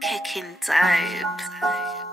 Kicking dope.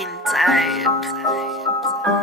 fucking time.